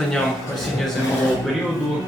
настанням осінньо-зимового періоду е,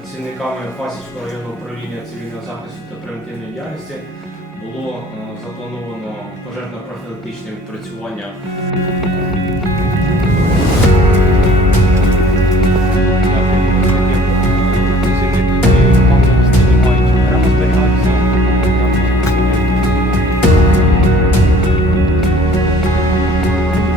працівниками Фасівського районного управління цивільного захисту та превентивної діяльності було е, заплановано пожежно-профілактичне відпрацювання.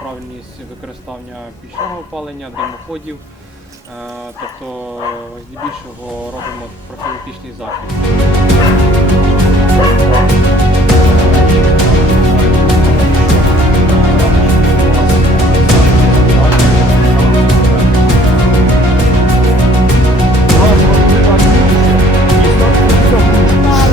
Правильність використання пічного опалення, димоходів. Е, Тобто, здебільшого робимо профілактичний захід.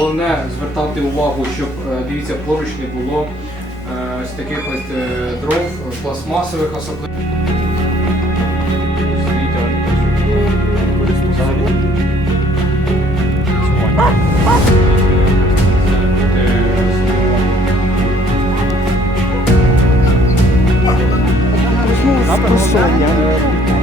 головне звертати увагу, щоб е, дивіться, поруч не було е, з таких ось е, дров пластмасових особливо.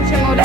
Чому